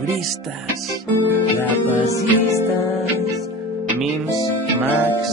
equilibristes, trapezistes, mims, mags,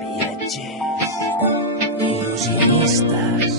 viatgers, il·lusionistes.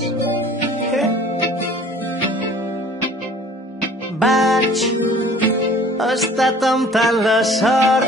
Vaig estar temptant la sort,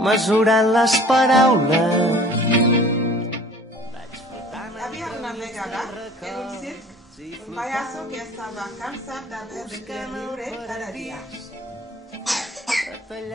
mesurant les paraules. Había una negra acá, en un circo un payaso que estaba cansado de ver de riure cada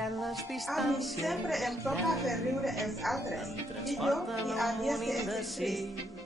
les A distàncies sempre em toca fer riure els altres, i jo hi havia que trist,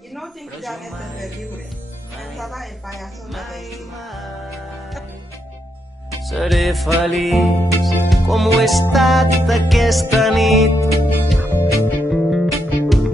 i no tinc ganes de fer riure, pensava el payaso nerviosísimo. Seré feliç com ho he estat aquesta nit.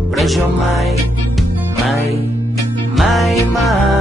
Però jo mai, mai, mai, mai.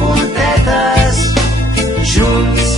Puntetes, junts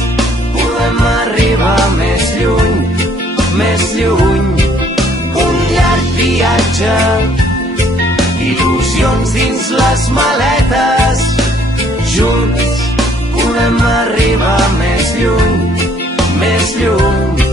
podem arribar més lluny, més lluny. Un llarg viatge il·lusions dins les maletes. Junts podem arribar més lluny, més lluny.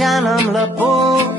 Flirtejant amb la por,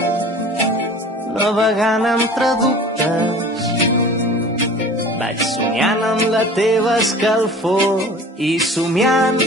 navegant entre dubtes. Vaig somiant amb la teva escalfor i somiant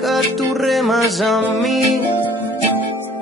que tu remes amb mi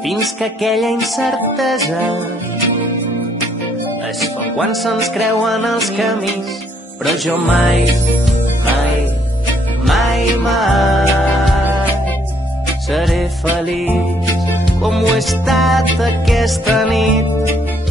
fins que aquella incertesa es fa quan se'ns creuen els camins però jo mai, mai, mai, mai seré feliç com ho he estat aquesta nit.